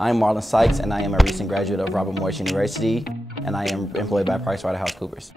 I'm Marlon Sykes and I am a recent graduate of Robert Morris University and I am employed by PricewaterhouseCoopers.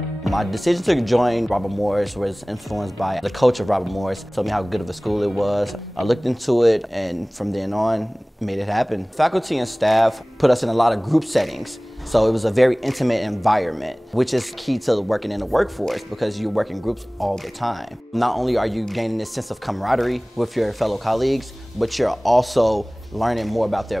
My decision to join Robert Morris was influenced by the coach of Robert Morris, told me how good of a school it was. I looked into it and from then on made it happen. Faculty and staff put us in a lot of group settings. So it was a very intimate environment, which is key to working in the workforce because you work in groups all the time. Not only are you gaining this sense of camaraderie with your fellow colleagues, but you're also learning more about their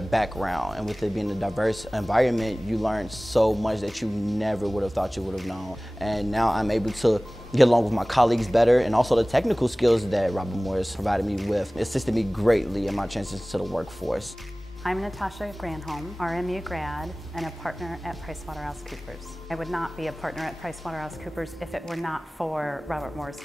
background. And with it being a diverse environment, you learn so much that you never would have thought you would have known. And now I'm able to get along with my colleagues better and also the technical skills that Robert Morris provided me with assisted me greatly in my transition to the workforce. I'm Natasha Granholm, RMU grad and a partner at PricewaterhouseCoopers. I would not be a partner at PricewaterhouseCoopers if it were not for Robert Morris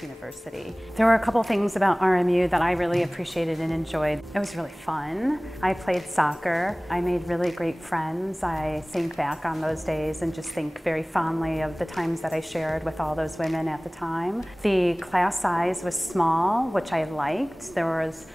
University. There were a couple things about RMU that I really appreciated and enjoyed. It was really fun. I played soccer. I made really great friends. I think back on those days and just think very fondly of the times that I shared with all those women at the time. The class size was small, which I liked. There was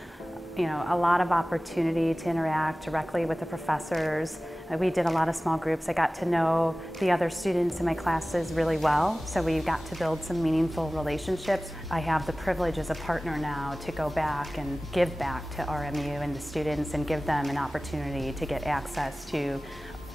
you know, a lot of opportunity to interact directly with the professors. Uh, we did a lot of small groups. I got to know the other students in my classes really well, so we got to build some meaningful relationships. I have the privilege as a partner now to go back and give back to RMU and the students and give them an opportunity to get access to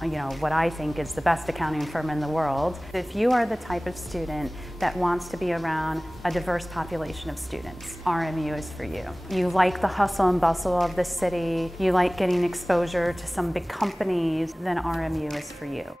you know, what I think is the best accounting firm in the world. If you are the type of student that wants to be around a diverse population of students, RMU is for you. You like the hustle and bustle of the city, you like getting exposure to some big companies, then RMU is for you.